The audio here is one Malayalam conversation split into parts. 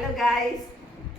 ഹലോ ഗായ്സ്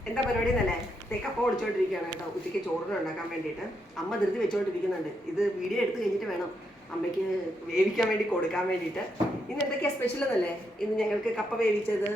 എന്താ പരിപാടി എന്നല്ലേ തേക്കപ്പ ഒളിച്ചോണ്ടിരിക്കുകയാണ് കേട്ടോ. ഉച്ചയ്ക്ക് ചോറിന് ഉണ്ടാക്കാൻ വേണ്ടിയിട്ട്. അമ്മ ധൃതി വെച്ചോണ്ടിരിക്കുന്നുണ്ട്. ഇത് വീഡിയോ എടുത്ത് കഴിഞ്ഞിട്ട് വേണം അമ്മയ്ക്ക് വേവിക്കാൻ വേണ്ടി കൊടുക്കാൻ വേണ്ടിയിട്ട്. ഇന്ന് എന്തൊക്കെയാ സ്പെഷ്യൽ എന്നല്ലേ? ഇന്ന് ഞങ്ങൾക്ക് കപ്പ വേവിച്ചത്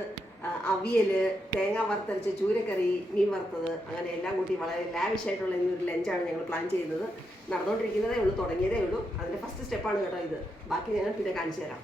അവിയൽ തേങ്ങ വറുത്തരച്ച ചൂരക്കറി മീൻ വറുത്തത് അങ്ങനെ എല്ലാം കൂട്ടി വളരെ ലാവിഷ് ആയിട്ടുള്ള ഇന്നൊരു ലഞ്ചാണ് ഞങ്ങൾ പ്ലാൻ ചെയ്യുന്നത് നടന്നുകൊണ്ടിരിക്കുന്നതേ ഉള്ളൂ തുടങ്ങിയതേ ഉള്ളൂ. അതിന്റെ ഫസ്റ്റ് സ്റ്റെപ്പാണ് കേട്ടോ ഇത്. ബാക്കി ഞങ്ങൾ പിന്നെ കാണിച്ചു തരാം.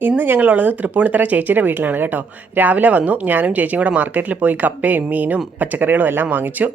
ഇന്ന് ഞങ്ങളുള്ളത് തൃപ്പൂണിത്തറ ചേച്ചിയുടെ വീട്ടിലാണ് കേട്ടോ. രാവിലെ വന്നു. ഞാനും ചേച്ചിയും കൂടെ മാർക്കറ്റിൽ പോയി കപ്പയും മീനും പച്ചക്കറികളും എല്ലാം വാങ്ങിച്ചു.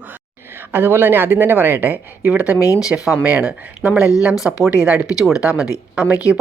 അതുപോലെ തന്നെ ആദ്യം തന്നെ പറയട്ടെ ഇവിടുത്തെ മെയിൻ ഷെഫ് അമ്മയാണ്. നമ്മളെല്ലാം സപ്പോർട്ട് ചെയ്ത് അടുപ്പിച്ച് കൊടുത്താൽ മതി. അമ്മയ്ക്ക്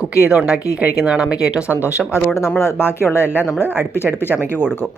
കുക്ക് ചെയ്ത് ഉണ്ടാക്കി കഴിക്കുന്നതാണ് അമ്മയ്ക്ക് ഏറ്റവും സന്തോഷം. അതുകൊണ്ട് നമ്മൾ ബാക്കിയുള്ളതെല്ലാം നമ്മൾ അടുപ്പിച്ചടുപ്പിച്ച് അമ്മയ്ക്ക് കൊടുക്കും.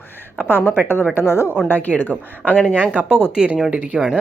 അപ്പോൾ അമ്മ പെട്ടെന്ന് പെട്ടെന്ന് അത് ഉണ്ടാക്കിയെടുക്കും. അങ്ങനെ ഞാൻ കപ്പ കൊത്തി എരിഞ്ഞുകൊണ്ടിരിക്കുവാണ്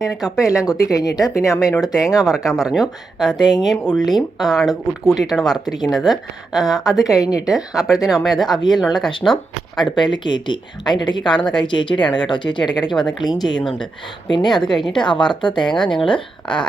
അങ്ങനെ കപ്പയെല്ലാം കൊത്തി കഴിഞ്ഞിട്ട് പിന്നെ അമ്മ എന്നോട് തേങ്ങ വറക്കാൻ പറഞ്ഞു. തേങ്ങയും ഉള്ളിയും ആണ് കൂട്ടിയിട്ടാണ് വറുത്തിരിക്കുന്നത്. അത് കഴിഞ്ഞിട്ട് അപ്പോഴത്തേനും അമ്മ അത് അവിയലിനുള്ള കഷ്ണം അടുപ്പയിൽ കയറ്റി അതിന്റെ ഇടയ്ക്ക് കാണുന്ന കൈ ചേച്ചിയുടെയാണ് കേട്ടോ. ചേച്ചി ഇടയ്ക്കിടയ്ക്ക് വന്ന് ക്ലീൻ ചെയ്യുന്നുണ്ട്. പിന്നെ അത് കഴിഞ്ഞിട്ട് ആ വറുത്ത തേങ്ങ ഞങ്ങൾ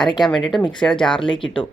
അരയ്ക്കാൻ വേണ്ടിയിട്ട് മിക്സിയുടെ ജാറിലേക്ക് ഇട്ടു.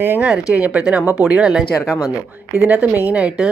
തേങ്ങ അരച്ച് കഴിഞ്ഞപ്പോഴത്തേനും അമ്മ പൊടികളെല്ലാം ചേർക്കാൻ വന്നു. ഇതിനകത്ത് മെയിനായിട്ട്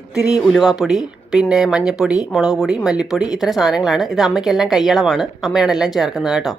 ഇത്തിരി ഉലുവാപ്പൊടി പിന്നെ മഞ്ഞൾപ്പൊടി മുളക് പൊടി മല്ലിപ്പൊടി ഇത്ര സാധനങ്ങളാണ്. ഇത് അമ്മയ്ക്കെല്ലാം കയ്യളവാണ് അമ്മയാണ് എല്ലാം ചേർക്കുന്നത് കേട്ടോ.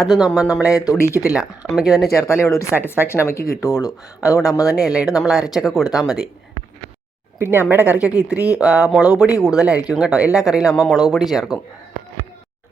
അതൊന്നും അമ്മ നമ്മളെ തൊടിയിക്കത്തില്ല അമ്മയ്ക്ക് തന്നെ ചേർത്താലേ ഉള്ളൂ. ഒരു സാറ്റിസ്ഫാക്ഷൻ അമ്മയ്ക്ക് കിട്ടുകയുള്ളൂ. അതുകൊണ്ട് അമ്മ തന്നെ എല്ലാം ഇടും നമ്മൾ അരച്ചൊക്കെ കൊടുത്താൽ മതി. പിന്നെ അമ്മയുടെ കറിക്കൊക്കെ ഇത്തിരി മുളക് പൊടി കൂടുതലായിരിക്കും കേട്ടോ. എല്ലാ കറിയിലും അമ്മ മുളക് പൊടി ചേർക്കും.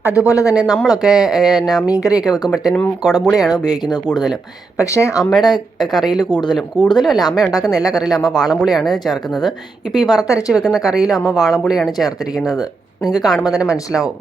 അതുപോലെ തന്നെ നമ്മളൊക്കെ എന്നാ മീൻകറിയൊക്കെ വെക്കുമ്പോഴത്തേനും കുടംപുളിയാണ് ഉപയോഗിക്കുന്നത് കൂടുതലും. പക്ഷേ അമ്മയുടെ കറിയിൽ കൂടുതലും കൂടുതലും അല്ല അമ്മ ഉണ്ടാക്കുന്ന എല്ലാ കറിയിലും അമ്മ വാളംപുളിയാണ് ചേർക്കുന്നത്. ഇപ്പോൾ ഈ വറുത്തരച്ച് വെക്കുന്ന കറിയിലും അമ്മ വാളംപുളിയാണ് ചേർത്തിരിക്കുന്നത്. നിങ്ങൾക്ക് കാണുമ്പോൾ തന്നെ മനസ്സിലാവും.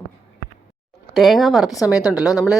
തേങ്ങ വറുത്ത സമയത്തുണ്ടല്ലോ നമ്മൾ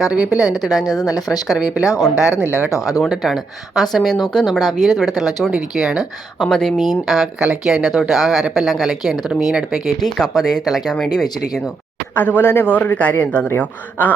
കറിവേപ്പില അതിന്റെ തിടാഞ്ഞത് നല്ല ഫ്രഷ് കറിവേപ്പില ഉണ്ടായിരുന്നില്ല കേട്ടോ അതുകൊണ്ടിട്ടാണ്. ആ സമയം നോക്ക് നമ്മുടെ അവിയൽ ഇവിടെ തിളച്ചുകൊണ്ടിരിക്കുകയാണ് അമ്മ അതേ മീൻ കലക്കി അതിന്റെ തൊട്ട് ആ അരപ്പെല്ലാം കലക്കി അതിന്റെ തൊട്ട് മീൻ അടുപ്പേ കയറ്റി കപ്പ അതേ തിളയ്ക്കാൻ വേണ്ടി വെച്ചിരിക്കുന്നു. അതുപോലെ തന്നെ വേറൊരു കാര്യം എന്താണെന്നറിയോ?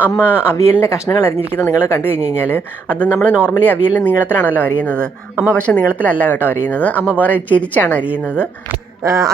അമ്മ അവിയലിന്റെ കഷ്ണങ്ങൾ അരിഞ്ഞിരിക്കുന്നത് നിങ്ങൾ കണ്ടു കഴിഞ്ഞ് കഴിഞ്ഞാൽ അത് നമ്മൾ നോർമലി അവിയലിന് നീളത്തിലാണല്ലോ അരിയുന്നത്. അമ്മ പക്ഷേ നീളത്തിലല്ല കേട്ടോ അരിയുന്നത്. അമ്മ വേറെ ചെരിച്ചാണ് അരിയുന്നത്.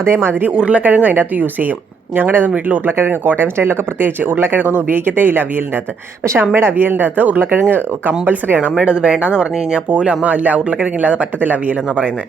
അതേമാതിരി ഉരുളക്കിഴങ്ങ് അതിന്റെ അകത്ത് യൂസ് ചെയ്യും. ഞങ്ങളുടെ ഒന്നും വീട്ടിൽ ഉരുളക്കിഴങ്ങ് കോട്ടയം സ്റ്റൈലിലൊക്കെ പ്രത്യേകിച്ച് ഉരുളക്കിഴങ്ങൊന്നും ഉപയോഗിക്കത്തേ ഇല്ല അവിയലിന്റെ അകത്ത്. പക്ഷേ അമ്മയുടെ അവിയലിന്റെ അകത്ത് ഉരുളക്കിഴങ്ങ് കമ്പൽസറിയാണ് അമ്മയുടെ അത് വേണ്ടാന്ന് പറഞ്ഞു കഴിഞ്ഞാൽ പോലും അമ്മ അല്ല ഉരുളക്കിഴങ്ങ് ഇല്ലാതെ പറ്റത്തില്ല അവിയലെന്ന് പറയുന്നത്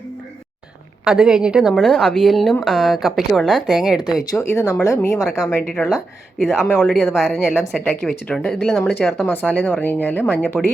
അത് കഴിഞ്ഞിട്ട് നമ്മൾ അവിയലിനും കപ്പയ്ക്കുമുള്ള തേങ്ങ എടുത്ത് വെച്ചു. ഇത് നമ്മൾ മീൻ വറക്കാൻ വേണ്ടിയിട്ടുള്ള ഇത് അമ്മ ഓൾറെഡി അത് വരഞ്ഞ് എല്ലാം സെറ്റാക്കി വെച്ചിട്ടുണ്ട്. ഇതിൽ നമ്മൾ ചേർത്ത മസാല എന്ന് പറഞ്ഞു കഴിഞ്ഞാൽ മഞ്ഞപ്പൊടി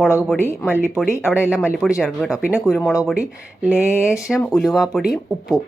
മുളക് പൊടി മല്ലിപ്പൊടി അവിടെ എല്ലാം മല്ലിപ്പൊടി ചേർക്കും കേട്ടോ. പിന്നെ കുരുമുളക് പൊടി ലേശം ഉലുവാപ്പൊടിയും ഉപ്പും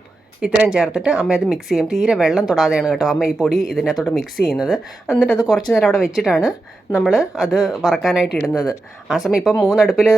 ഇത്രയും ചേർത്തിട്ട് അമ്മ അത് മിക്സ് ചെയ്യും. തീരെ വെള്ളം തൊടാതെയാണ് കേട്ടോ അമ്മ ഈ പൊടി ഇതിനകത്തോട്ട് മിക്സ് ചെയ്യുന്നത്. എന്നിട്ട് അത് കുറച്ച് നേരം അവിടെ വെച്ചിട്ടാണ് നമ്മൾ അത് വറക്കാനായിട്ട് ഇടുന്നത്. ആ സമയം ഇപ്പം മൂന്നടുപ്പിൽ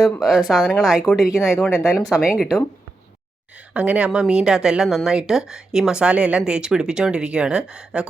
സാധനങ്ങൾ ആയിക്കൊണ്ടിരിക്കുന്നതായതുകൊണ്ട് എന്തായാലും സമയം കിട്ടും. അങ്ങനെ അമ്മ മീന്റെ അകത്തെല്ലാം നന്നായിട്ട് ഈ മസാലയെല്ലാം തേച്ച് പിടിപ്പിച്ചുകൊണ്ടിരിക്കുകയാണ്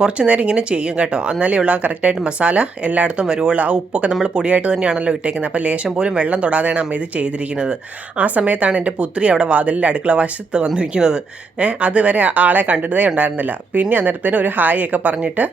കുറച്ച് നേരം ഇങ്ങനെ ചെയ്യും കേട്ടോ. എന്നാലേ ഉള്ള കറക്റ്റായിട്ട് മസാല എല്ലായിടത്തും വരുവുള്ളൂ. ആ ഉപ്പൊക്കെ നമ്മൾ പൊടിയായിട്ട് തന്നെയാണല്ലോ ഇട്ടേക്കുന്നത്. അപ്പോൾ ലേശം പോലും വെള്ളം തൊടാതെയാണ് അമ്മ ഇത് ചെയ്തിരിക്കുന്നത്. ആ സമയത്താണ് എന്റെ പുത്രി അവിടെ വാതിലിൽ അടുക്കള വശത്ത് വന്നിരിക്കുന്നത്. അതുവരെ ആളെ കണ്ടിട്ടേ ഉണ്ടായിരുന്നില്ല. പിന്നെ അന്നേരത്തേനും ഒരു ഹായ് ഒക്കെ പറഞ്ഞിട്ട്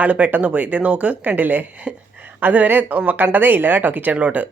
ആൾ പെട്ടെന്ന് പോയി. ഇത് നോക്ക് കണ്ടില്ലേ? അതുവരെ കണ്ടതേ ഇല്ല കേട്ടോ കിച്ചണിലോട്ട്.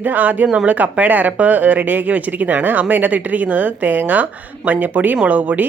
ഇത് ആദ്യം നമ്മൾ കപ്പയുടെ അരപ്പ് റെഡിയാക്കി വെച്ചിരിക്കുന്നതാണ്. അമ്മ ഇതിന്റെ അകത്ത് ഇട്ടിരിക്കുന്നത് തേങ്ങ മഞ്ഞൾപ്പൊടി മുളക് പൊടി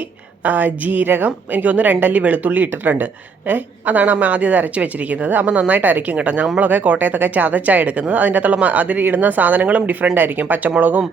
ജീരകം എനിക്കൊന്ന് രണ്ടല്ലി വെളുത്തുള്ളി ഇട്ടിട്ടുണ്ട്. ഏ അതാണ് അമ്മ ആദ്യം അരച്ച് വെച്ചിരിക്കുന്നത്. അമ്മ നന്നായിട്ട് അരയ്ക്കും കേട്ടോ. നമ്മളൊക്കെ കോട്ടയത്തൊക്കെ ചതച്ചാണ് എടുക്കുന്നത്. അതിന്റെ അകത്തുള്ള അതിൽ ഇടുന്ന സാധനങ്ങളും ഡിഫറെന്റ് ആയിരിക്കും. പച്ചമുളകും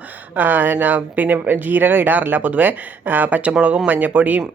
പിന്നെ ജീരകം ഇടാറില്ല പൊതുവേ. പച്ചമുളകും മഞ്ഞൾപ്പൊടിയും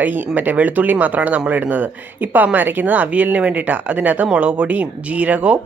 കൈ മറ്റേ വെളുത്തുള്ളിയും മാത്രമാണ് നമ്മൾ ഇടുന്നത്. ഇപ്പോൾ അമ്മ അരയ്ക്കുന്നത് അവിയലിന് വേണ്ടിയിട്ടാണ് അതിനകത്ത് മുളക് പൊടിയും ജീരകവും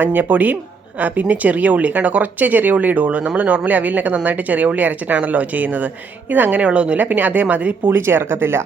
മഞ്ഞപ്പൊടിയും പിന്നെ ചെറിയ ഉള്ളി. കണ്ടോ കുറച്ച് ചെറിയ ഉള്ളി ഇടുള്ളൂ നമ്മൾ നോർമലി അവിയലിനൊക്കെ നന്നായിട്ട് ചെറിയ ഉള്ളി അരച്ചിട്ടാണല്ലോ ചെയ്യുന്നത്. ഇത് അങ്ങനെയുള്ളതൊന്നുമില്ല. പിന്നെ അതേമാതിരി പുളി ചേർക്കത്തില്ല.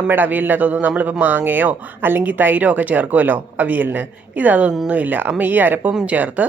അമ്മയുടെ അവിയലിനകത്തൊന്നും നമ്മളിപ്പോൾ മാങ്ങയോ അല്ലെങ്കിൽ തൈരോ ഒക്കെ ചേർക്കുമല്ലോ അവിയലിന്. ഇത് അതൊന്നുമില്ല. അമ്മ ഈ അരപ്പും ചേർത്ത്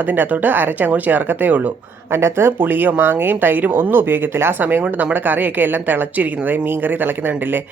അതിന്റെ അകത്തോട്ട് അരച്ചങ്ങോട്ട് ചേർക്കത്തേ ഉള്ളൂ. അതിന്റെ അകത്ത് പുളിയോ മാങ്ങയും തൈരും ഒന്നും ഉപയോഗിക്കത്തില്ല. ആ സമയം കൊണ്ട് നമ്മുടെ കറിയൊക്കെ എല്ലാം തിളച്ചിരിക്കുന്നത്. മീൻ കറി തിളയ്ക്കുന്ന കണ്ടില്ലേ?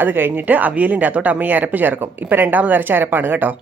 അത് കഴിഞ്ഞിട്ട് അവിയലിന്റെ അകത്തോട്ട് അമ്മ ഈ അരപ്പ് ചേർക്കും. ഇപ്പോൾ രണ്ടാമത് അരച്ച അരപ്പാണ് കേട്ടോ.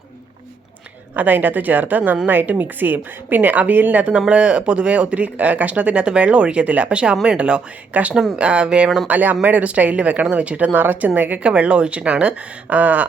അത് അതിന്റെ അകത്ത് ചേർത്ത് നന്നായിട്ട് മിക്സ് ചെയ്യും. പിന്നെ അവിയലിന്റെ അകത്ത് നമ്മൾ പൊതുവേ ഒത്തിരി കഷ്ണത്തിന്റെ അകത്ത് വെള്ളം ഒഴിക്കത്തില്ല. പക്ഷേ അമ്മയുണ്ടല്ലോ കഷ്ണം വേവണം അല്ലെ അമ്മയുടെ ഒരു സ്റ്റൈലിൽ വെക്കണം എന്ന് വെച്ചിട്ട് നിറച്ച് നികക്ക വെള്ളം ഒഴിച്ചിട്ടാണ്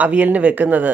അവിയലിന് വെക്കുന്നത്.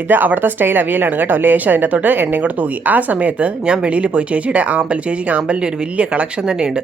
ഇത് അവിടുത്തെ സ്റ്റൈൽ അവിയലാണ് കേട്ടോ. ലേശം അതിന്റെ തൊട്ട് എണ്ണയും കൂടെ തൂകി. ആ സമയത്ത് ഞാൻ വെളിയിൽ പോയി ചേച്ചിയുടെ ആമ്പൽ ചേച്ചിക്ക് ആമ്പലിന്റെ ഒരു വലിയ കളക്ഷൻ തന്നെയുണ്ട്.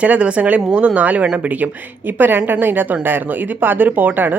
ചില ദിവസങ്ങളിൽ മൂന്നും നാലും എണ്ണം പിടിക്കും. ഇപ്പോൾ രണ്ടെണ്ണം ഇതിന്റെ അകത്തുണ്ടായിരുന്നു ഇതിപ്പോൾ അതൊരു പോട്ടാണ്.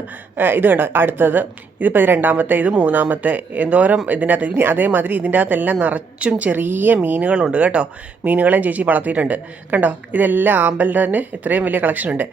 ഇത് കണ്ടോ? അടുത്തത്. ഇതിപ്പോൾ ഇത് രണ്ടാമത്തെ ഇത് മൂന്നാമത്തെ എന്തോരം ഇതിന്റെ അകത്ത് ഇനി അതേമാതിരി ഇതിന്റെ അകത്തെല്ലാം നിറച്ചും ചെറിയ മീനുകളുണ്ട് കേട്ടോ. മീനുകളെയും ചേച്ചി വളർത്തിയിട്ടുണ്ട്. കണ്ടോ? ഇതെല്ലാം ആമ്പലിന്റെ തന്നെ ഇത്രയും വലിയ കളക്ഷൻ ഉണ്ട്.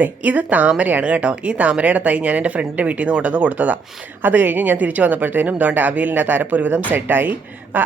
ദേ ഇത് താമരയാണ് കേട്ടോ. ഈ താമരയുടെ തൈ ഞാൻ എന്റെ ഫ്രണ്ടിന്റെ വീട്ടിൽ നിന്ന് കൊണ്ടുവന്ന് കൊടുത്തതാണ് അത് കഴിഞ്ഞ് ഞാൻ തിരിച്ചു വന്നപ്പോഴത്തേനും ഇതുകൊണ്ട് അവിയലിന്റെ തരപ്പ് ഒരുവിധം സെറ്റായി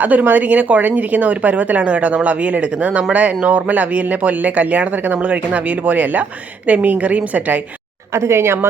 അതൊരുമാതിരി ഇങ്ങനെ കുഴഞ്ഞിരിക്കുന്ന ഒരു പരുവത്തിലാണ് കേട്ടോ നമ്മൾ അവിയൽ എടുക്കുന്നത്. നമ്മുടെ നോർമൽ അവിയലിനെ പോലെ കല്യാണത്തിനൊക്കെ നമ്മൾ കഴിക്കുന്ന അവിയൽ പോലെയല്ല ഇതേ മീൻകറിയും സെറ്റായി. അത് കഴിഞ്ഞ് അമ്മ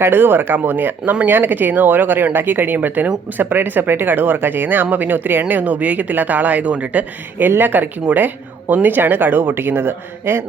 കടുക് വറുക്കാൻ പോകുന്നതാണ് നമ്മൾ ഞാനൊക്കെ ചെയ്യുന്നത് ഓരോ കറി ഉണ്ടാക്കി കഴിയുമ്പോഴത്തേനും സെപ്പറേറ്റ് സെപ്പറേറ്റ് കടുക് വറുക്കാൻ ചെയ്യുന്നത് അമ്മ പിന്നെ ഒത്തിരി എണ്ണയൊന്നും ഉപയോഗിക്കത്തില്ലാത്ത ആളായതുകൊണ്ടിട്ട് എല്ലാ കറിക്കും കൂടെ ഒന്നിച്ചാണ് കടുക് പൊട്ടിക്കുന്നത്.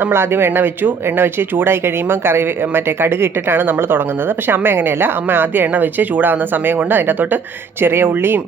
നമ്മൾ ആദ്യം എണ്ണ വെച്ചു. എണ്ണ വെച്ച് ചൂടായി കഴിയുമ്പം കറി മറ്റേ കടുക് ഇട്ടിട്ടാണ് നമ്മൾ തുടങ്ങുന്നത്. പക്ഷേ അമ്മ അങ്ങനെയല്ല. അമ്മ ആദ്യം എണ്ണ വെച്ച് ചൂടാവുന്ന സമയം കൊണ്ട് അതിന്റെ അകത്തോട്ട് ചെറിയ ഉള്ളിയും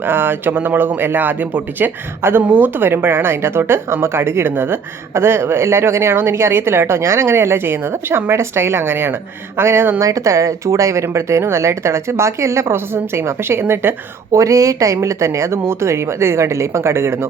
ചുമന്ന മുളകും എല്ലാം ആദ്യം പൊട്ടിച്ച് അത് മൂത്ത് വരുമ്പോഴാണ് അതിന്റെ അകത്തോട്ട് അമ്മ കടുക് ഇടുന്നത്. അത് എല്ലാവരും അങ്ങനെയാണോ എന്ന് എനിക്ക് അറിയത്തില്ല കേട്ടോ. ഞാൻ അങ്ങനെയല്ല ചെയ്യുന്നത്. പക്ഷേ അമ്മയുടെ സ്റ്റൈൽ അങ്ങനെയാണ്. അങ്ങനെ നന്നായിട്ട് ചൂടായി വരുമ്പോഴത്തേനും നല്ലതായിട്ട് തിളച്ച് ബാക്കി എല്ലാ പ്രോസസ്സും സെയിമാണ് പക്ഷേ എന്നിട്ട് ഒരേ ടൈമിൽ തന്നെ അത് മൂത്ത് കഴിയുമ്പോൾ ഇത് കണ്ടില്ലേ ഇപ്പം കടുകിടുന്നു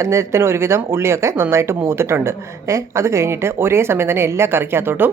അന്നേരത്തിന് ഒരുവിധം ഉള്ളിയൊക്കെ നന്നായിട്ട് മൂത്തിട്ടുണ്ട്. ഏ അത് കഴിഞ്ഞിട്ട് ഒരേ സമയം തന്നെ എല്ലാ കറിക്കകത്തോട്ടും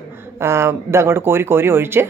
ഇതങ്ങോട്ട് കോരി കോരി ഒഴിച്ച്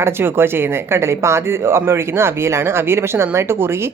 അടച്ചു വെക്കുക ചെയ്യുന്നത് കണ്ടില്ലേ? ഇപ്പോൾ ആദ്യം അമ്മ ഒഴിക്കുന്നത് അവിയലാണ്. അവിയൽ പക്ഷെ നന്നായിട്ട് കുറുകി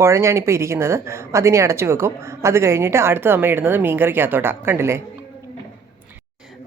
കുഴഞ്ഞാണിപ്പോൾ ഇരിക്കുന്നത്. അതിനെ അടച്ചു വെക്കും. അത് കഴിഞ്ഞിട്ട് അടുത്ത അമ്മ ഇടുന്നത് മീൻകറിക്കകത്തോട്ടാണ് കണ്ടില്ലേ?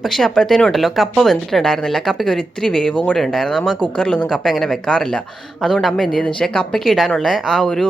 പക്ഷേ അപ്പോഴത്തേനും ഉണ്ടല്ലോ കപ്പ വെന്തിട്ടുണ്ടായിരുന്നില്ല. കപ്പയ്ക്ക് ഒരു ഇത്തിരി വേവും കൂടെ ഉണ്ടായിരുന്നു. അമ്മ കുക്കറിലൊന്നും കപ്പ അങ്ങനെ വെക്കാറില്ല. അതുകൊണ്ട് അമ്മ എന്ത് ചെയ്തെന്ന് വെച്ചാൽ കപ്പയ്ക്ക് ഇടാനുള്ള ആ ഒരു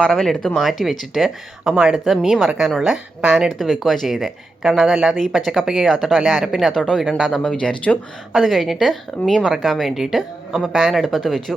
വറവലെടുത്ത് മാറ്റി വെച്ചിട്ട് അമ്മ അടുത്ത് മീൻ വറക്കാനുള്ള പാൻ എടുത്ത് വെക്കുക ചെയ്തേ. കാരണം അതല്ലാതെ ഈ പച്ചക്കപ്പയ്ക്ക് അകത്തോട്ടോ അല്ലെ അരപ്പിന്റെ അകത്തോട്ടോ ഇടണ്ടെന്ന് അമ്മ വിചാരിച്ചു. അത് കഴിഞ്ഞിട്ട് മീൻ വറക്കാൻ വേണ്ടിയിട്ട് അമ്മ പാൻ അടുപ്പത്ത് വെച്ചു.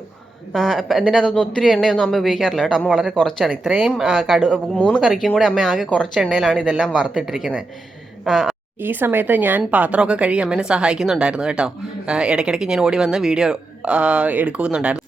അകത്തൊന്നും ഒത്തിരി എണ്ണയൊന്നും അമ്മ ഉപയോഗിക്കാറില്ല കേട്ടോ. അമ്മ വളരെ കുറച്ചാണ്. ഇത്രയും കടു മൂന്ന് കറിക്കും കൂടി അമ്മ ആകെ കുറച്ച് എണ്ണയിലാണ് ഇതെല്ലാം വറുത്തിട്ടിരിക്കുന്നത്. ഈ സമയത്ത് ഞാൻ പാത്രമൊക്കെ കഴുകി അമ്മനെ സഹായിക്കുന്നുണ്ടായിരുന്നു കേട്ടോ. ഇടയ്ക്കിടയ്ക്ക് ഞാൻ ഓടി വന്ന് വീഡിയോ എടുക്കുന്നുണ്ടായിരുന്നു.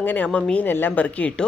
അങ്ങനെ അമ്മ മീനെല്ലാം പെറുക്കിയിട്ടു.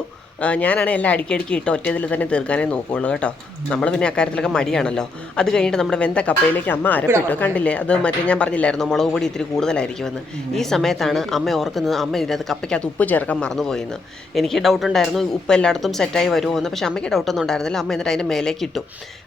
ഞാനാണെങ്കിൽ എല്ലാം അടുക്കി ഇട്ട് ഒറ്റ ഇതിൽ തന്നെ തീർക്കാനേ നോക്കുകയുള്ളൂ കേട്ടോ. നമ്മൾ പിന്നെ അക്കാര്യത്തിലൊക്കെ മടിയാണല്ലോ. അത് കഴിഞ്ഞിട്ട് നമ്മുടെ വെന്ത കപ്പയിലേക്ക് അമ്മ അരപ്പിട്ടു. കണ്ടില്ലേ? അത് മറ്റേ ഞാൻ പറഞ്ഞില്ലായിരുന്നു? മുളക് പൊടി ഇത്തിരി കൂടുതലായിരിക്കുമെന്ന്. ഈ സമയത്താണ് അമ്മ ഓർക്കുന്നത് അമ്മ ഇതിനകത്ത് കപ്പയ്ക്കകത്ത് ഉപ്പ് ചേർക്കാൻ മറന്നുപോയെന്ന്. എനിക്ക് ഡൗട്ട് ഉണ്ടായിരുന്നു ഉപ്പ് എല്ലായിടത്തും സെറ്റായി വരുമോ എന്ന് പക്ഷേ അമ്മയ്ക്ക് ഡൗട്ടൊന്നും ഉണ്ടായിരുന്നില്ല. അമ്മ എന്നിട്ട് അതിന്റെ മേലേക്ക് ഇട്ടു.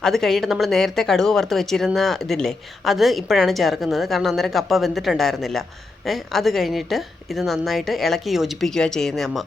അത് കഴിഞ്ഞിട്ട് നമ്മൾ നേരത്തെ കടുവ് വറുത്ത് വെച്ചിരുന്ന ഇതില്ലേ? അത് ഇപ്പോഴാണ് ചേർക്കുന്നത്. കാരണം അന്നേരം കപ്പ വെന്തിട്ടുണ്ടായിരുന്നില്ല. അത് കഴിഞ്ഞിട്ട് ഇത് നന്നായിട്ട് ഇളക്കി യോജിപ്പിക്കുക ചെയ്യുന്ന അമ്മ.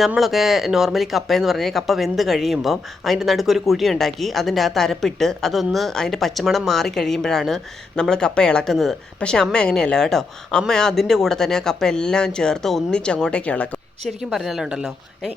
നമ്മളൊക്കെ നോർമലി കപ്പ എന്ന് പറഞ്ഞാൽ കപ്പ വെന്ത് കഴിയുമ്പം അതിന്റെ നടുക്കൊരു കുഴി ഉണ്ടാക്കി അതിന്റെ അകത്ത് അരപ്പിട്ട് അതൊന്ന് അതിന്റെ പച്ചമണം മാറി കഴിയുമ്പോഴാണ് നമ്മൾ കപ്പ ഇളക്കുന്നത്. പക്ഷേ അമ്മ അങ്ങനെയല്ല കേട്ടോ. അമ്മ അതിന്റെ കൂടെ തന്നെ ആ കപ്പ എല്ലാം ചേർത്ത് ഒന്നിച്ച് അങ്ങോട്ടേക്ക് ഇളക്കും. ശരിക്കും പറഞ്ഞാലുണ്ടല്ലോ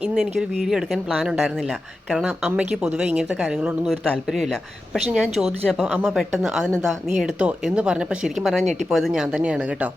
ഇന്ന് എനിക്കൊരു വീഡിയോ എടുക്കാൻ പ്ലാൻ ഉണ്ടായിരുന്നില്ല. കാരണം അമ്മയ്ക്ക് പൊതുവേ ഇങ്ങനത്തെ കാര്യങ്ങളോടൊന്നും ഒരു താല്പര്യമില്ല പക്ഷേ ഞാൻ ചോദിച്ചപ്പോൾ അമ്മ പെട്ടെന്ന് അതിനെന്താ നീ എടുത്തോ? എന്ന് പറഞ്ഞപ്പോൾ ശരിക്കും പറഞ്ഞാൽ ഞെട്ടിപ്പോയത് ഞാൻ തന്നെയാണ് കേട്ടോ.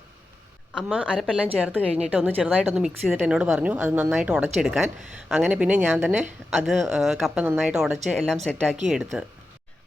അമ്മ അരപ്പെല്ലാം ചേർത്ത് കഴിഞ്ഞിട്ട് ഒന്ന് ചെറുതായിട്ടൊന്ന് മിക്സ് ചെയ്തിട്ട് എന്നോട് പറഞ്ഞു അത് നന്നായിട്ട് ഉടച്ചെടുക്കാൻ. അങ്ങനെ പിന്നെ ഞാൻ തന്നെ അത് കപ്പ നന്നായിട്ട് ഉടച്ച് എല്ലാം സെറ്റാക്കി എടുത്ത്.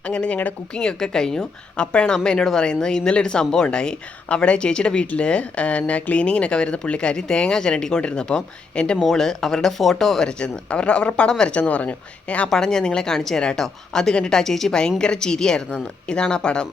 അങ്ങനെ ഞങ്ങളുടെ കുക്കിംഗ് ഒക്കെ കഴിഞ്ഞു. അപ്പോഴാണ് അമ്മ എന്നോട് പറയുന്നത് ഇന്നലെ ഒരു സംഭവം ഉണ്ടായി. അവിടെ ചേച്ചിയുടെ വീട്ടിൽ എന്നാ ക്ലീനിങ്ങിനൊക്കെ വരുന്ന പുള്ളിക്കാരി തേങ്ങ ചിരണ്ടിക്കൊണ്ടിരുന്നപ്പം എന്റെ മോൾ അവരുടെ ഫോട്ടോ വരച്ചെന്ന് അവരുടെ അവരുടെ പടം വരച്ചെന്ന് പറഞ്ഞു. ആ പടം ഞാൻ നിങ്ങളെ കാണിച്ചു തരാം കേട്ടോ. അത് കണ്ടിട്ട് ആ ചേച്ചി ഭയങ്കര ചിരിയായിരുന്നെന്ന്. ഇതാണ് ആ പടം.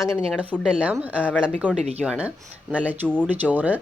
അങ്ങനെ ഞങ്ങളുടെ ഫുഡെല്ലാം വിളമ്പിക്കൊണ്ടിരിക്കുവാണ്. നല്ല ചൂട് ചോറ്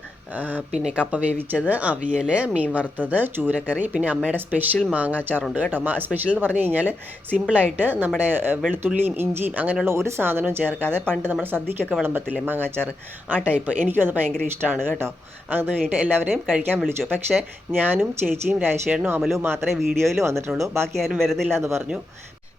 പിന്നെ കപ്പ വേവിച്ചത് അവിയൽ മീൻ വറുത്തത് ചൂരക്കറി പിന്നെ അമ്മയുടെ സ്പെഷ്യൽ മാങ്ങാച്ചാറുണ്ട് കേട്ടോ. സ്പെഷ്യൽ എന്ന് പറഞ്ഞു കഴിഞ്ഞാൽ സിമ്പിളായിട്ട് നമ്മുടെ വെളുത്തുള്ളിയും ഇഞ്ചിയും അങ്ങനെയുള്ള ഒരു സാധനവും ചേർക്കാതെ പണ്ട് നമ്മുടെ സദ്യക്കൊക്കെ വിളമ്പത്തില്ലേ മാങ്ങാച്ചാർ ആ ടൈപ്പ് എനിക്കും അത് ഭയങ്കര ഇഷ്ടമാണ് കേട്ടോ. അത് കഴിഞ്ഞിട്ട് എല്ലാവരെയും കഴിക്കാൻ വിളിച്ചു. പക്ഷേ ഞാനും ചേച്ചിയും രാജശേഖരനും അമലും മാത്രമേ വീഡിയോയിൽ വന്നിട്ടുള്ളൂ. ബാക്കി ആരും വരുന്നില്ല എന്ന് പറഞ്ഞു.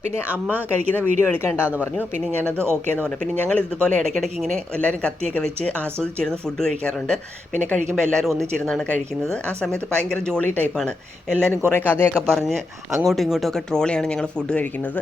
പിന്നെ അമ്മ കഴിക്കുന്ന വീഡിയോ എടുക്കണ്ടെന്ന് പറഞ്ഞു. പിന്നെ ഞാനത് ഓക്കെ എന്ന് പറഞ്ഞു. പിന്നെ ഞങ്ങൾ ഇതുപോലെ ഇടയ്ക്കിടയ്ക്ക് ഇങ്ങനെ എല്ലാവരും കത്തിയൊക്കെ വെച്ച് ആസ്വദിച്ചിരുന്ന് ഫുഡ് കഴിക്കാറുണ്ട്. പിന്നെ കഴിക്കുമ്പോൾ എല്ലാവരും ഒന്നിച്ചിരുന്നാണ് കഴിക്കുന്നത്. ആ സമയത്ത് ഭയങ്കര ജോളി ടൈപ്പാണ് എല്ലാവരും കുറേ കഥയൊക്കെ പറഞ്ഞ് അങ്ങോട്ടും ഇങ്ങോട്ടും ഒക്കെ ട്രോളിയാണ് ഞങ്ങൾ ഫുഡ് കഴിക്കുന്നത്.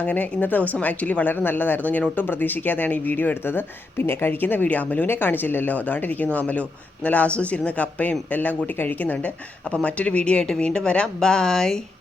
അങ്ങനെ ഇന്നത്തെ ദിവസം ആക്ച്വലി വളരെ നല്ലതായിരുന്നു. ഞാൻ ഒട്ടും പ്രതീക്ഷിക്കാതെയാണ് ഈ വീഡിയോ എടുത്തത്. പിന്നെ കഴിക്കുന്ന വീഡിയോ അമലുവിനെ കാണിച്ചില്ലല്ലോ. അതാണ്ടിരിക്കുന്നു അമലു. നല്ല ആസ്വദിച്ചിരുന്ന് കപ്പയും എല്ലാം കൂട്ടി കഴിക്കുന്നുണ്ട്. അപ്പോൾ മറ്റൊരു വീഡിയോ ആയിട്ട് വീണ്ടും വരാം. ബായ്